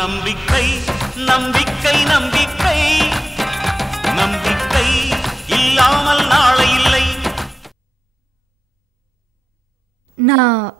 நம்பிக்கை நம்பிக்கை நம்பிக்கை. நம்பிக்கை இல்லாமல் நாளை இல்லை. நான்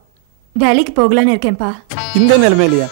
வேலைக்கு போகலான்னு இருக்கேன்ப்பா. இந்த நிலைமையிலையா?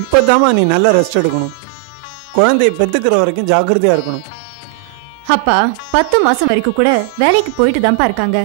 இப்போ நீ நல்லா ரெஸ்ட் எடுக்கணும். குழந்தைய பெற்றுக்கிற வரைக்கும் ஜாக்கிரதையாக இருக்கணும். அப்பா பத்து மாசம் வரைக்கும் கூட வேலைக்கு போயிட்டு தான்ப்பா இருக்காங்க.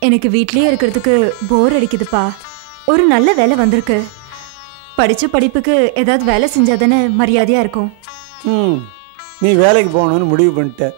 எனக்கு வீட்லயே இருக்கிறதுக்கு போர் அடிக்குதுப்பா. ஒரு நல்ல வேலை வந்திருக்கு. படிச்ச படிப்புக்கு ஏதாவது வேலை செஞ்சாதானே மரியாதையா இருக்கும். ம் நீ வேலைக்கு போகணும்னு முடிவு பண்ணிட்ட.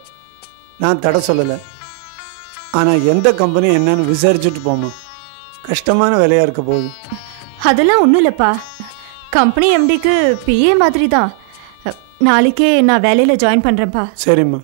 நான் தடை சொல்லலை. ஆனால் எந்த கம்பெனி என்னன்னு விசாரிச்சுட்டு போமா கஷ்டமான வேலையாக இருக்க போகுது. அதெல்லாம் ஒன்றும் இல்லைப்பா. கம்பெனி எம்டிக்கு பிஏ மாதிரி தான் நாளைக்கே நான் வேலையில் ஜாயின் பண்ணுறேன்ப்பா சரிம்மா.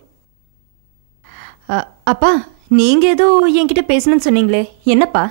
அப்பா நீங்கள் ஏதோ என்கிட்ட பேசணும்னு சொன்னீங்களே என்னப்பா?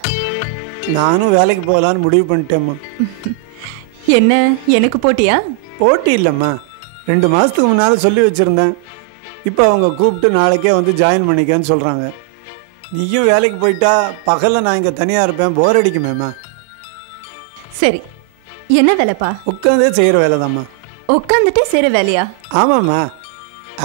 நானும் வேலைக்கு போகலான்னு முடிவு பண்ணிட்டேம்மா. என்ன எனக்கு போட்டியா? போட்டி இல்லைம்மா. ரெண்டு மாதத்துக்கு முன்னால் சொல்லி வச்சுருந்தேன். இப்போ அவங்க கூப்பிட்டு நாளைக்கே வந்து ஜாயின் பண்ணிக்கன்னு சொல்கிறாங்க நீயும் வேலைக்கு போயிட்டா பகலில் நான் இங்கே தனியாக இருப்பேன் போர் அடிக்குமேம்மா. சரி. என்ன வேலைப்பா? உட்காந்தே செய்கிற வேலை தாம்மா உட்காந்துட்டே செய்கிற வேலையா? ஆமாம்மா.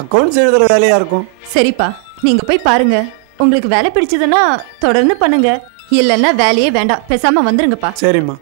அக்கௌண்ட்ஸ் எழுதுகிற வேலையாக இருக்கும். சரிப்பா நீங்கள் போய் பாருங்க. உங்களுக்கு வேலை பிடிச்சதுன்னா தொடர்ந்து பண்ணுங்க. இல்லைன்னா வேலையே வேண்டாம். பேசாமல் வந்துருங்கப்பா. சரிம்மா.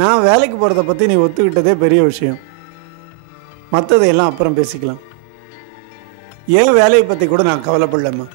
நான் வேலைக்கு போகிறத பற்றி நீ ஒத்துக்கிட்டதே பெரிய விஷயம். மற்றதையெல்லாம் அப்புறம் பேசிக்கலாம். ஏன் வேலையை பற்றி கூட நான் கவலைப்படலம்மா.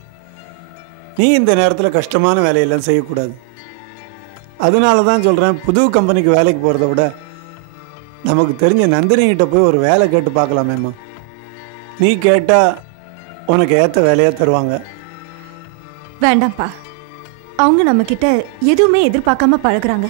நீ இந்த நேரத்தில் கஷ்டமான வேலையெல்லாம் செய்யக்கூடாது. அதனால தான் சொல்கிறேன் புது கம்பெனிக்கு வேலைக்கு போகிறத விட நமக்கு தெரிஞ்ச நந்தினிகிட்ட போய் ஒரு வேலை கேட்டு பார்க்கலாமேம்மா நீ கேட்டால் உனக்கு ஏற்ற வேலையாக தருவாங்க. வேண்டாம்ப்பா. அவங்க நம்மக்கிட்ட எதுவுமே எதிர்பார்க்காம பழகுறாங்க.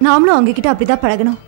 நாமளும் அவங்க கிட்ட அப்படிதான் பழகணும்.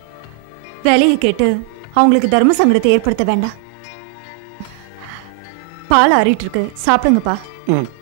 வேலையை கேட்டு அவங்களுக்கு தர்ம சங்கடத்தை ஏற்படுத்த வேண்டாம். பால் ஆறிட்டு இருக்கு. சாப்பிடுங்கப்பா. ம்.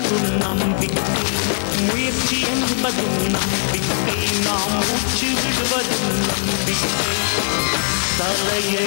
என்பதும் நம்பிக்கை முயற்சி என்பதும் நம்பிக்கை நாம் மூச்சு விடுவதும் நம்பிக்கை தலையை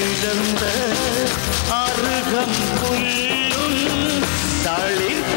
இழந்த அருகம் புல்லும் தளிர்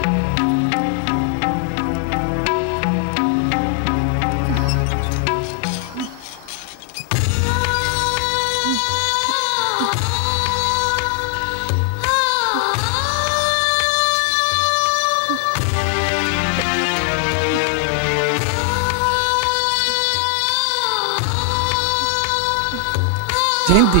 ஜெயந்தி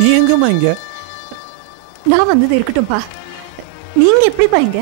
நீ எங்கம்மா இங்கே? நான் வந்தது இருக்கட்டும்ப்பா நீங்க எப்படிப்பா இங்க?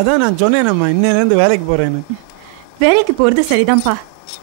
அதான் நான் சொன்னேனம்மா இன்னையிலேருந்து வேலைக்கு போகிறேன்னு வேலைக்கு போறது சரிதான்ப்பா.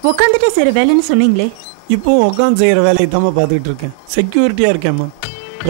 உட்காந்துட்டே செய்யற வேலைன்னு சொன்னீங்களே. இப்போவும் உட்காந்து செய்கிற வேலையை தாம்மா பார்த்துக்கிட்டு இருக்கேன். செக்யூரிட்டியாக இருக்கேம்மா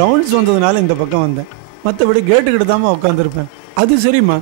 ரவுண்ட்ஸ் வந்ததுனால இந்த பக்கம் வந்தேன். மற்றபடி கேட்டுக்கிட்டு தாம்மா உட்காந்துருப்பேன் அது சரிம்மா.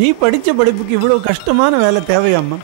நீ படித்த படிப்புக்கு இவ்வளோ கஷ்டமான வேலை தேவையாம்மா.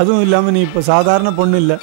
அதுவும் இல்லாமல் நீ இப்போ சாதாரண பொண்ணு இல்லை.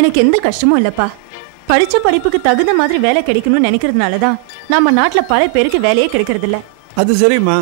எனக்கு எந்த கஷ்டமும் இல்லப்பா. படிச்ச படிப்புக்கு தகுந்த மாதிரி வேலை கிடைக்கணும்னு நினைக்கிறதுனால தான் நம்ம நாட்டுல பல பேருக்கு வேலையே கிடைக்கிறது இல்ல அது சரிம்மா.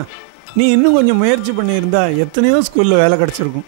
நீ இன்னும் கொஞ்சம் முயற்சி பண்ணியிருந்தா எத்தனையோ ஸ்கூலில் வேலை கிடச்சிருக்கும்.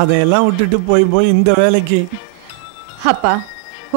அதையெல்லாம் விட்டுட்டு போய் போய் இந்த வேலைக்கு. அப்பா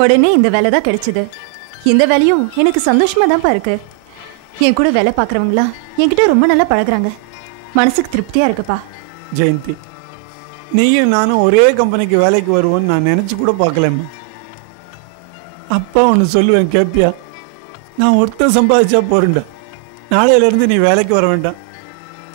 உடனே இந்த வேலை தான் கிடைச்சது. இந்த வேலையும் எனக்கு சந்தோஷமா தான்ப்பா இருக்கு. என் கூட வேலை பார்க்குறவங்களாம் என்கிட்ட ரொம்ப நல்லா பழகுறாங்க. மனசுக்கு திருப்தியா இருக்குப்பா. ஜெயந்தி நீயும் நானும் ஒரே கம்பெனிக்கு வேலைக்கு வருவோன்னு நான் நினச்சி கூட பார்க்கலம்மா. அப்பா ஒன்று சொல்லுவேன் கேப்பியா. நான் ஒருத்தன் சம்பாதிச்சா போறேன்டா நாளையிலேருந்து நீ வேலைக்கு வர வேண்டாம்.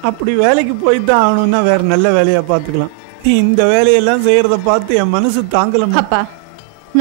அப்படி வேலைக்கு போய் தான் ஆகணும்னா வேற நல்ல வேலையாக பார்த்துக்கலாம். நீ இந்த வேலையெல்லாம் செய்கிறத பார்த்து என் மனசு தாங்கலம்மா. அப்பா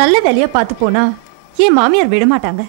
நல்ல வேலையா பார்த்து போனா என் மாமியார் விட மாட்டாங்க.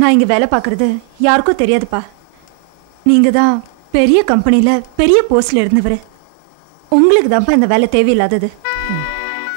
நான் இங்க வேலை பார்க்கறது யாருக்கும் தெரியாதுப்பா. நீங்க தான் பெரிய கம்பெனில பெரிய போஸ்ட்ல இருந்தவர். உங்களுக்கு தான்ப்பா இந்த வேலை தேவையில்லாதது.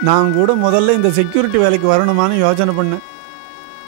நான் கூட முதல்ல இந்த செக்யூரிட்டி வேலைக்கு வரணுமான்னு யோசனை பண்ணேன்.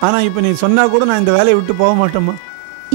ஆனால் இப்போ நீ சொன்னா கூட நான் இந்த வேலையை விட்டு போக மாட்டேம்மா.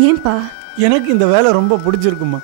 ஏன்பா? எனக்கு இந்த வேலை ரொம்ப பிடிச்சிருக்குமா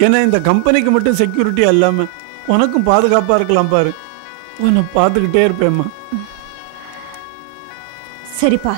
ஏன்னா இந்த கம்பெனிக்கு மட்டும் செக்யூரிட்டி அல்லாமல் உனக்கும் பாதுகாப்பாக இருக்கலாம் பாரு. உன்னை பார்த்துக்கிட்டே இருப்பேம்மா. சரிப்பா.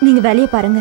நீங்க வேலையை பாருங்க.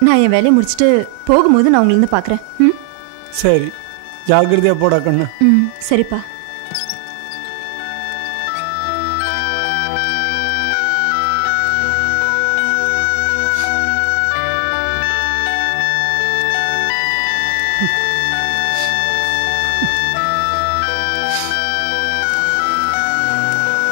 நான் என் வேலையை முடிச்சுட்டு போகும்போது நான் உங்களை இருந்து பார்க்குறேன் ம்? சரி. ஜாக்கிரதையாக போடா கண்ணு. ம் சரிப்பா.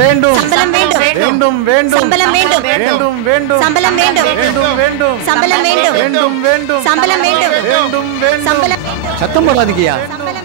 வேண்டும். வேண்டும் சம்பளம் வேண்டும். வேண்டும் வேண்டும். சம்பளம் வேண்டும். வேண்டும் வேண்டும். சம்பளம் வேண்டும். வேண்டும் வேண்டும். சம்பளம் வேண்டும். வேண்டும் வேண்டும். சம்பளம் வேண்டும். வேண்டும் வேண்டும். சம்பளம் சத்தம் போடாதீங்கய்யா.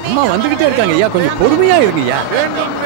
அம்மா வந்துகிட்டே இருக்காங்க ஐயா கொஞ்சம் பொறுமையா இருங்கய்யா.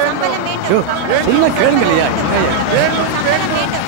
சம்பளம் வேண்டும். ஐயோ, சொன்னா என்னய்யா? சம்பளம்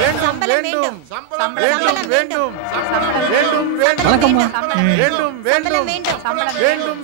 வேண்டும் வேண்டும் வேண்டும் வேண்டும் வேண்டும் வணக்கம்மா வேண்டும் சம்பளம் வேண்டும் வேண்டும் வேண்டும்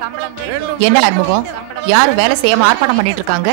சம்பளம் வேண்டும் வேண்டும் என்ன அறுமுகம் யார் வேலை செய்யாம ஆர்ப்பாட்டம் பண்ணிட்டு இருக்காங்க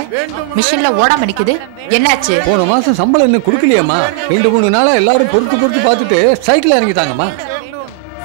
மிஷின்ல ஓடாம நிக்குது என்னாச்சு போன மாசம் சம்பளம் இன்னும் கொடுக்கலையாம்மா ரெண்டு மூணு நாளா எல்லாரும் பொறுத்து பொறுத்து பார்த்துட்டு சைக்கிள் இறங்கிட்டாங்கம்மா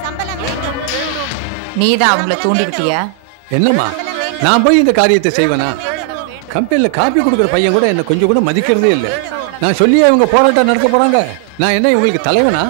சம்பளம் வேண்டும் நீ தான் அவங்கள தூண்டி விட்டியா என்னம்மா நான் போய் இந்த காரியத்தை செய்வேனா கம்பெனில காப்பி கொடுக்குற பையன் கூட என்ன கொஞ்சம் கூட மதிக்கிறதே இல்லை. நான் சொல்லியே இவங்க போராட்டம் நடத்த போறாங்க. நான் என்ன இவங்களுக்கு தலைவனா?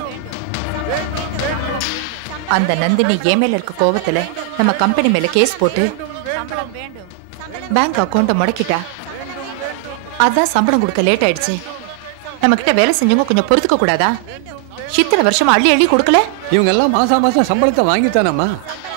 அந்த நந்தினி மேல இருக்க கோவத்துல நம்ம கம்பெனி மேல கேஸ் போட்டு பேங்க் அக்கௌண்ட்டை முடக்கிட்டா? அதான் சம்பளம் கொடுக்க லேட் ஆயிடுச்சு. நம்ம கிட்ட வேலை செஞ்சவங்க கொஞ்சம் பொறுத்துக்க கூடாதா? இத்தனை வருஷமா அள்ளி அள்ளி கொடுக்கல? இவங்க எல்லாம் மாசம் மாசம் சம்பளத்தை வாங்கித்தானம்மா.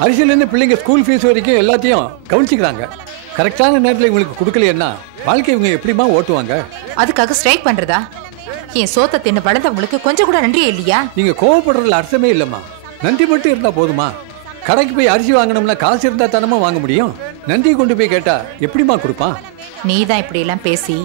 அரிசியிலேருந்து பிள்ளைங்க ஸ்கூல் ஃபீஸ் வரைக்கும் எல்லாத்தையும் கவனிச்சுக்கிறாங்க. கரெக்டான நேரத்தில் இவங்களுக்கு கொடுக்கலையேன்னா வாழ்க்கை இவங்க எப்படிமா ஓட்டுவாங்க? அதுக்காக ஸ்ட்ரைக் பண்றதா? என் சோத்தை தின்னு வளர்ந்தவங்களுக்கு கொஞ்சம் கூட நன்றியே இல்லையா? நீங்க கோவப்படுறதுல அர்த்தமே இல்லைம்மா. நன்றி மட்டும் இருந்தா போதுமா? கடைக்கு போய் அரிசி வாங்கணும்னா காசு இருந்தா தானமா வாங்க முடியும்? நன்றி கொண்டு போய் கேட்டா எப்படிம்மா கொடுப்பான் நீ தான் இப்படி எல்லாம் பேசி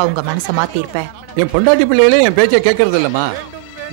அவங்க மனசை மாத்திருப்ப. என் பொண்டாட்டி பிள்ளைகளே என் பேச்சை கேட்கறது இல்லம்மா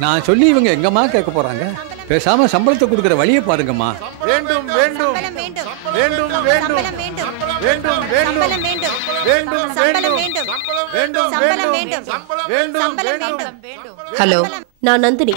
நான் சொல்லி இவங்க எங்கம்மா கேட்க போறாங்க? பேசாம சம்பளத்தை கொடுக்குற வழியை பாருங்கம்மா வேண்டும் வேண்டும் சம்பளம் வேண்டும் வேண்டும் வேண்டும் வேண்டும் வேண்டும் சம்பளம் வேண்டும் வேண்டும் வேண்டும் வேண்டும் வேண்டும் சம்பளம் வேண்டும் வேண்டும் வேண்டும் சம்பளம் வேண்டும் வேண்டும் ஹலோ நான் நந்தினி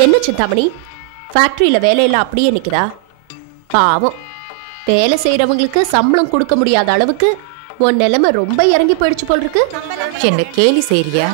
என்ன சிந்தாமணி ஃபேக்ட்ரியில் வேலையெல்லாம் அப்படியே நிற்குதா பாவம் வேலை செய்கிறவங்களுக்கு சம்பளம் கொடுக்க முடியாத அளவுக்கு உன் நிலைமை ரொம்ப இறங்கி போயிடுச்சு போல் இருக்கு என்ன கேலி செய்றியா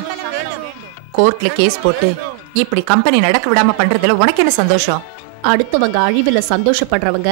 கோர்ட்ல கேஸ் போட்டு இப்படி கம்பெனி நடக்க விடாம பண்றதுல உனக்கு என்ன சந்தோஷம்? அடுத்தவங்க அழிவில் சந்தோஷப்படுறவங்க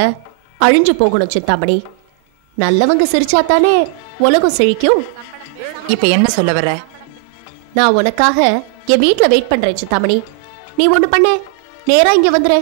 அழிஞ்சு போகணும் சிந்தாமணி. நல்லவங்க சிரிச்சாத்தானே உலகம் செழிக்கும்? இப்ப என்ன சொல்ல வர நான் உனக்காக என் வீட்டில் வெயிட் பண்ணுறேன் சிந்தாமணி. நீ ஒன்று பண்ண. நேரா இங்கே வந்துரு.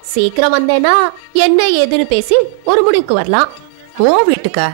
சீக்கிரம் வந்தேன்னா என்ன ஏதுன்னு பேசி ஒரு முடிவுக்கு வரலாம். ஓ வீட்டுக்கா?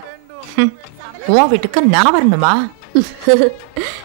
உன் வீட்டுக்கு நான் வரணுமா?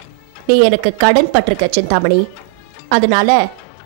நீ எனக்கு கடன் பட்டிருக்க சிந்தாமணி. அதனால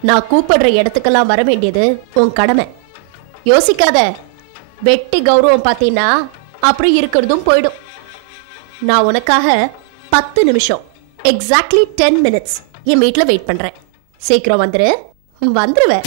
நான் கூப்பிடுற இடத்துக்கெல்லாம் வர வேண்டியது உன் கடமை. யோசிக்காத. வெட்டி கௌரவம் பார்த்தீங்கன்னா அப்புறம் இருக்கிறதும் போயிடும். நான் உனக்காக பத்து நிமிஷம் எக்ஸாக்ட்லி டென் மினிட்ஸ் என் வீட்டில் வெயிட் பண்ணுறேன் சீக்கிரம் வந்துரு. வந்துருவேன்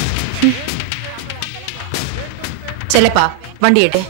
செல்லப்பா வண்டி எட்டு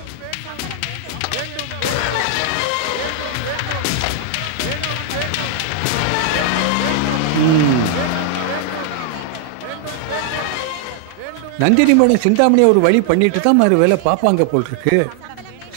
நந்தினி மேடம் சிந்தாமணியை ஒரு வழி பண்ணிட்டு தான் மாதிரி வேலை பார்ப்பாங்க போல் இருக்கு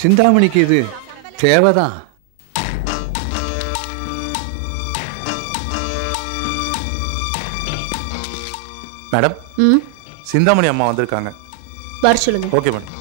சிந்தாமணிக்கு இது தேவைதான். மேடம் சிந்தாமணி அம்மா வந்திருக்காங்க. வர சொல்லுங்க. Okay madam.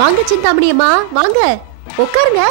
வாங்க சிந்தாமணி அம்மா வாங்க. உட்காருங்க.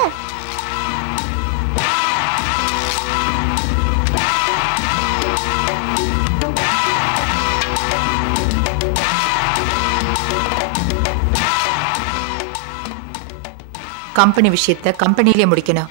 கம்பெனி விஷயத்த கம்பெனிலே முடிக்கணும்.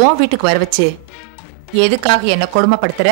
உன் வீட்டுக்கு வர வச்சு எதுக்காக என்ன கொடுமைப்படுத்துற?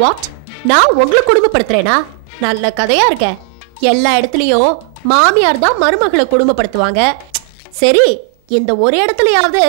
வாட் நான் உங்களை குடும்பப்படுத்துறேனா நல்ல கதையா இருக்க. எல்லா இடத்துலயும் மாமியார் தான் மருமகளை குடும்பப்படுத்துவாங்க சரி இந்த ஒரு இடத்துலயாவது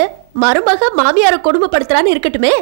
மருமக மாமியாரை கொடுமைப்படுத்துறான்னு இருக்கட்டுமே.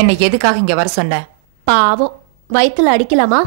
என்னை எதுக்காக இங்க வர சொன்ன? பாவம். வயித்துல அடிக்கலாமா?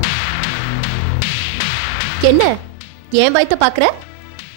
என்ன? என் வயித்த பாக்குற?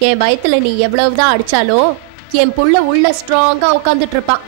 என் வயித்துல நீ எவ்வளவுதான் அடிச்சாலும் என் புள்ள உள்ள ஸ்ட்ராங்கா உட்காந்துட்டு இருப்பான்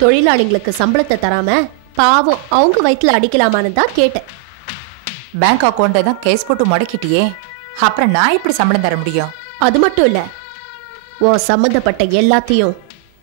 தொழிலாளிங்களுக்கு சம்பளத்தை தராம பாவம் அவங்க வயித்துல அடிக்கலாமான்னு தான் கேட்டேன். பேங்க் அக்கௌண்ட்டை தான் கேஸ் போட்டு முடக்கிட்டியே. அப்புறம் நான் எப்படி சம்பளம் தர முடியும்? அது மட்டும் இல்ல உன் சம்பந்தப்பட்ட எல்லாத்தையும்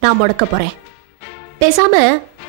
நான் முடக்க போறேன். பேசாம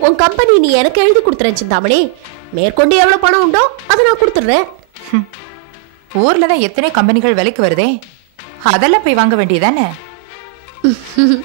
உன் கம்பெனி நீ எனக்கு எழுதி கொடுத்துறேன் சிந்தாமணி. மேற்கொண்டு எவ்வளவு பணம் உண்டோ அதை நான் கொடுத்துட்றேன். ஊர்ல தான் எத்தனை கம்பெனிகள் விலைக்கு வருதே. அதெல்லாம் போய் வாங்க வேண்டியதானே?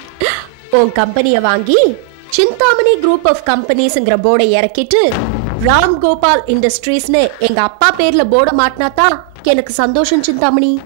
உன் கம்பெனியை வாங்கி சிந்தாமணி குரூப் ஆஃப் கம்பெனிஸ்ங்கிற போர்டை இறக்கிட்டு ராம் கோபால் இண்டஸ்ட்ரீஸ்னு எங்க அப்பா பேர்ல போர்டை மாட்டினாதான் எனக்கு சந்தோஷம் சிந்தாமணி.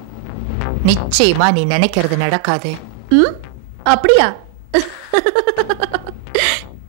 நிச்சயமா நீ நினைக்கிறது நடக்காது. ம்? அப்படியா?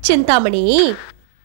சிந்தாமணி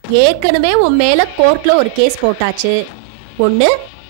ஏற்கனவே உன் மேல கோர்ட்ல ஒரு கேஸ் போட்டாச்சு. ஒண்ணு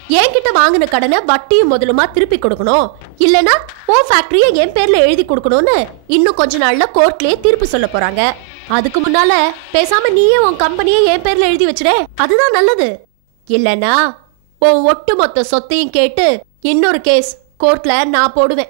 என்கிட்ட வாங்கின கடனை வட்டியும் முதலுமா திருப்பி கொடுக்கணும். இல்லனா உன் ஃபேக்டரியை என் பேர்ல எழுதி கொடுக்கணும்னு இன்னும் கொஞ்ச நாள்ல கோர்ட்லயே தீர்ப்பு சொல்ல போறாங்க. அதுக்கு முன்னால பேசாம நீயே உன் கம்பெனியை என் பேர்ல எழுதி வச்சுடே. அதுதான் நல்லது. இல்லனா உன் ஒட்டுமொத்த சொத்தையும் கேட்டு இன்னொரு கேஸ் கோர்ட்ல நான் போடுவேன்.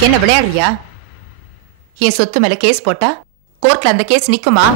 என்ன விளையாடுறியா? என் சொத்து மேல கேஸ் போட்டா கோர்ட்ல அந்த கேஸ் நிக்குமா?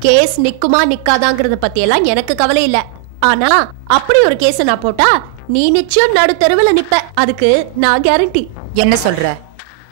கேஸ் நிக்குமா நிக்காதாங்கிறத பத்தி எல்லாம் எனக்கு கவலை இல்ல. ஆனா அப்படி ஒரு கேஸ் நான் போட்டா நீ நிச்சயம் நடு தெருவில் நிப்ப. அதுக்கு நான் கேரண்டி என்ன சொல்ற?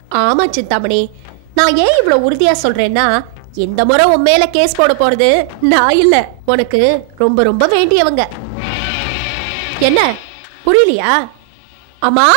ஆமா சிந்தாமணி. நான் ஏன் இவ்வளவு உறுதியா சொல்றேன்னா இந்த முறை உன் மேல கேஸ் போட போறது? நான் இல்ல. உனக்கு ரொம்ப ரொம்ப வேண்டியவங்க. என்ன? புரியலையா? அம்மா?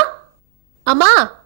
அம்மா?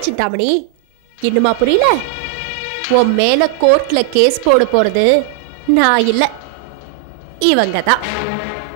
சிந்தாமணி. இன்னுமா புரியல? உன் மேல கோர்ட்ல கேஸ் போட போறது நான் இல்ல. இவங்க தான்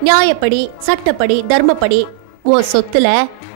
நியாயப்படி சட்டப்படி தர்மப்படி உன் சொத்துல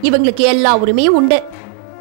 இவங்களுக்கு எல்லா உரிமையும் உண்டு.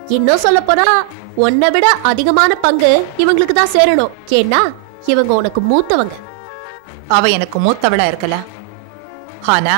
இன்னும் சொல்ல போனா உன்னை விட அதிகமான பங்கு இவங்களுக்கு தான் சேரணும். ஏன்னா இவங்க உனக்கு மூத்தவங்க. அவ எனக்கு மூத்தவளா இருக்கலாம் ஆனா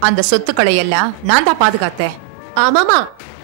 அந்த சொத்துக்களை எல்லாம் நான் தான் பாதுகாத்தேன். ஆமாமா.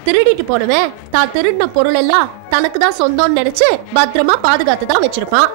திருடிட்டு போனவன் தான் திருடின பொருள் எல்லாம் தனக்கு தான் சொந்தம்னு நினைச்சு பத்திரமா பாதுகாத்து தான் வச்சிருப்பான்.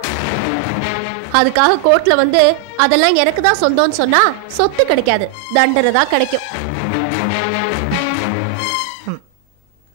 அதுக்காக கோர்ட்ல வந்து அதெல்லாம் எனக்கு தான் சொந்தம்னு சொன்னா சொத்து கிடைக்காது. தண்டனை தான் கிடைக்கும்.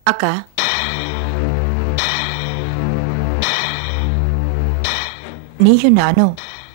அக்கா. நீயும் நானும்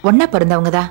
ஒன்னா பிறந்தவங்க தான்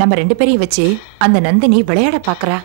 நம்ம ரெண்டு பேரையும் வச்சு அந்த நந்தினி விளையாட பாக்குறா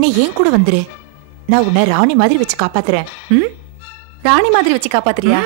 நீ ஏன் கூட வந்துரு? நான் உன்னை ராணி மாதிரி வச்சு காப்பாத்துறேன். ம்? ராணி மாதிரி வச்சு காப்பாத்துறியா.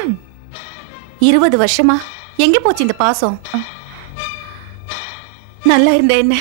இருபது வருஷமா? எங்க போச்சு இந்த பாசம்? நல்லா இருந்த என்ன?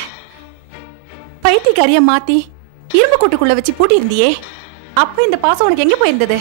பைத்தியக்காரியா மாத்தி இரும்பு கூட்டுக்குள்ள வச்சு பூட்டி இருந்தியே அப்ப இந்த பாசம் உனக்கு எங்க போயிருந்தது?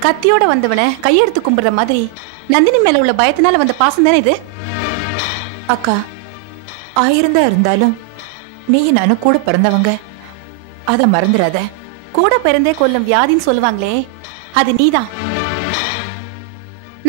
கத்தியோட வந்தவனை கையெடுத்து கும்பிடுற மாதிரி நந்தினி மேல உள்ள பயத்தினால வந்த பாசம் தானே இது? அக்கா ஆயிரம் தான் இருந்தாலும் நீ நானும் கூட பிறந்தவங்க. அத மறந்துடாத கூட பிறந்தே கொல்லும் வியாதின்னு சொல்லுவாங்களே அது நீதான்.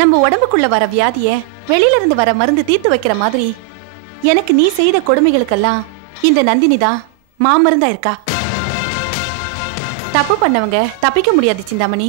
நம்ம உடம்புக்குள்ள வர வியாதிய வெளியில இருந்து வர மருந்து தீர்த்து வைக்கிற மாதிரி எனக்கு நீ செய்த கொடுமைகளுக்கெல்லாம் இந்த நந்தினி தான் மாமருந்தா இருக்கா? தப்பு பண்ணவங்க தப்பிக்க முடியாது சிந்தாமணி.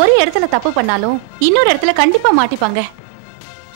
ஒரு இடத்துல தப்பு பண்ணாலும் இன்னொரு இடத்துல கண்டிப்பா மாட்டிப்பாங்க.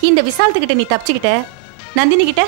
இந்த விசாலத்துக்கிட்ட நீ தப்பிச்சுக்கிட்ட நந்தினி கிட்ட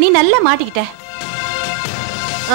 நீ நல்லா மாட்டிக்கிட்ட.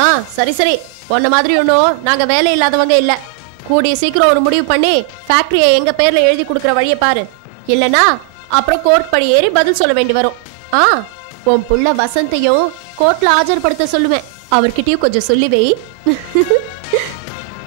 ஆ சரி சரி. உன்ன மாதிரி ஒன்றும் நாங்கள் வேலை இல்லாதவங்க இல்லை. கூடிய சீக்கிரம் ஒரு முடிவு பண்ணி ஃபேக்ட்ரியை எங்கள் பேரில் எழுதி கொடுக்குற வழியை பாரு. இல்லைனா அப்புறம் கோர்ட் படி ஏறி பதில் சொல்ல வேண்டி வரும். ஆ உன் புள்ள வசந்தையும் கோர்ட்டில் ஆஜர்படுத்த சொல்லுவேன். அவர்கிட்டயும் கொஞ்சம் சொல்லி வை.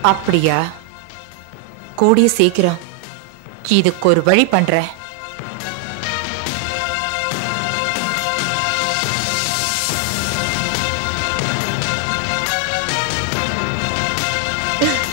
அப்படியா? கூடிய சீக்கிரம். இதுக்கு ஒரு வழி பண்ணுறேன்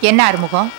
என்ன அறுமுகம்?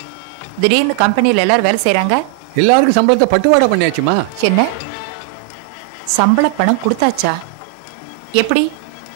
திடீர்னு கம்பெனியில் எல்லாரும் வேலை செய்றாங்க? எல்லாருக்கும் சம்பளத்தை பட்டுவாடா பண்ணியாச்சுமா? என்ன? சம்பள பணம் கொடுத்தாச்சா? எப்படி?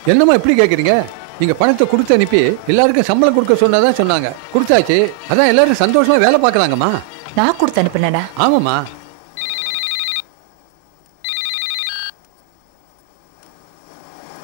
என்னம்மா இப்படி கேட்குறீங்க நீங்க பணத்தை கொடுத்து அனுப்பி எல்லாருக்கும் சம்பளம் கொடுக்க சொன்னதான் சொன்னாங்க. கொடுத்தாச்சு. அதான் எல்லாரும் சந்தோஷமா வேலை பார்க்கறாங்கம்மா. நான் கொடுத்து அனுப்புனேனா? ஆமாம்மா.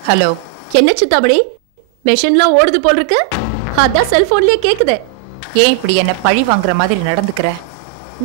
ஹலோ. என்ன சித்தாமணி? மெஷின்லாம் ஓடுது போல் இருக்கு. அதான் செல்போன்லயே கேக்குது. ஏன் இப்படி என்ன பழி வாங்குற மாதிரி நடந்துக்கிற?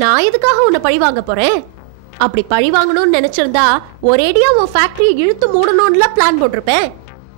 நான் எதுக்காக உன்னை பழி வாங்க போறேன்? அப்படி பழி வாங்கணும்னு நினைச்சிருந்தா ஒரேடியா உன் ஃபேக்டரியை இழுத்து மூடணும்ல பிளான் போட்டிருப்பேன்.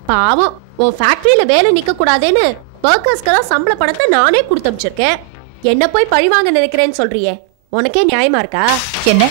பாவம் உன் ஃபேக்டரியில வேலை நிக்க கூடாதேன்னு ஒர்க்கர்ஸ்க்கெல்லாம் சம்பள பணத்தை நானே கொடுத்து அமிச்சிருக்கேன். என்ன போய் பழி வாங்க நினைக்கிறேன்னு சொல்றியே உனக்கே நியாயமா இருக்கா? என்ன?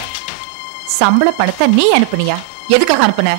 சம்பள பணத்தை நீ அனுப்புனியா? எதுக்காக அனுப்புன.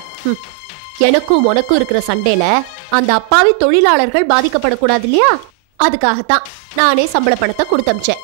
எனக்கும் உனக்கும் இருக்கிற சண்டையில அந்த அப்பாவி தொழிலாளர்கள் பாதிக்கப்படக்கூடாது இல்லையா? அதுக்காகத்தான் நானே சம்பள பணத்தை கொடுத்தமிச்சேன்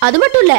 அது மட்டும் இல்லை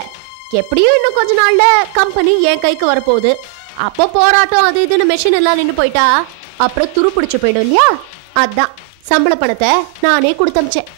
எப்படியும் இன்னும் கொஞ்ச நாள்ல கம்பெனி என் கைக்கு வரப்போகுது. அப்போ போராட்டம் அது இதுன்னு மெஷின் எல்லாம் நின்று போயிட்டா அப்புறம் துரு பிடிச்சி போயிடும் இல்லையா? அதான் சம்பள பணத்தை நானே கொடுத்தமிச்சேன்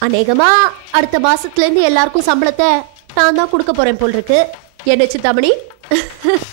அநேகமாக அநேகமா அடுத்த மாதத்துலேருந்து எல்லாருக்கும் சம்பளத்தை நான் தான் கொடுக்க போறேன் போல் இருக்கு. என்ன சித்தாமணி